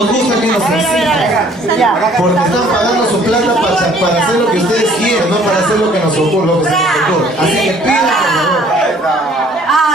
Nos gusta que nos porque están pagando su plata para, para hacer lo que ustedes quieren, no para hacer lo que nos ocurre, lo que se nos ocurre. Así que pidan, por favor.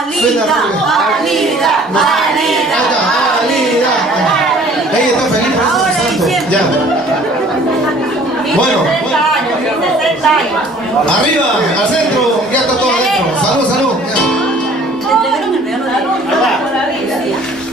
Alida, alida, alida, Alida. Ella está feliz por santo. Ya. Bueno. 60 años, 60 años. Arriba, al centro, ya está todo adentro. Salud, salud.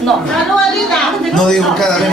No. Salud, Alida. No digo cada vez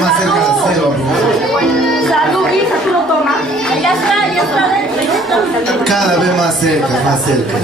Cada vez más cerca, más cerca.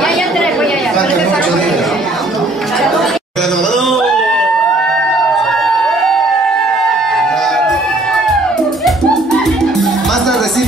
Ya, ya pues ya, ya. Falta mucho día.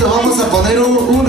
Vamos a poner un, un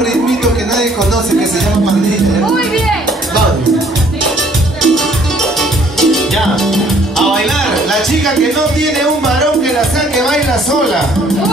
La chica que no tiene un varón que la saque baila sola.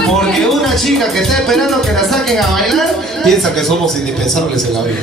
Porque una chica que está esperando que la saquen a bailar piensa que somos indispensables en la vida.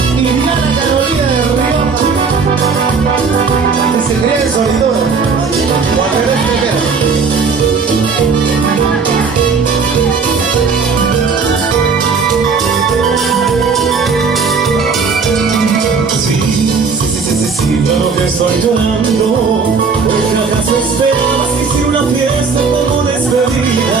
Claro que estoy llorando Porque acaso esperabas que hiciera una fiesta como despedida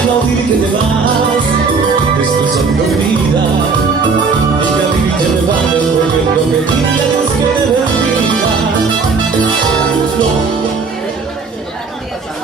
Aplaudir que te vas, destrozando mi vida Y que a mí te me volviendo a pedirle a Dios que te bendiga No,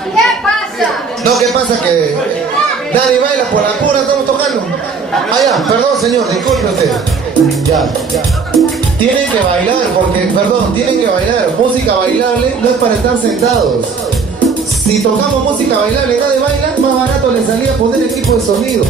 ¿Qué pasa? No, ¿qué pasa? Que nadie baila por la pura, estamos tocando. Ah, ya, perdón, señor, disculpe usted. Ya, ya. Tienen que bailar, porque, perdón, tienen que bailar. Música bailable no es para estar sentados. Si tocamos música bailable y nadie baila, más barato le salía poner equipo de sonido.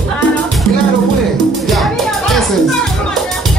Claro, pues. Ya, ese es.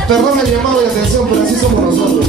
Perdón el llamado de atención, pero así somos nosotros.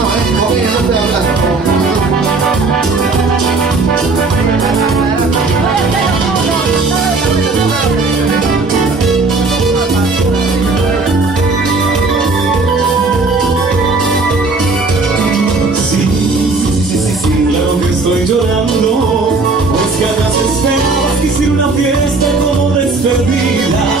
Llorando. Pues que acaso esperabas que hiciera una fiesta como despedida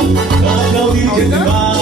Aplaudir que te vas,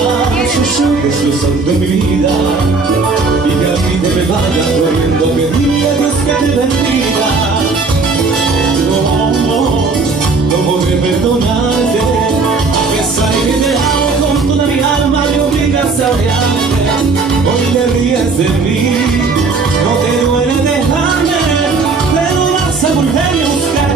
destrozando mi vida. Y que a ti te me vayas corriendo a pedirle a Dios que te bendiga No, no, no podré perdonarte A pesar de que te amo con toda mi alma me obligas a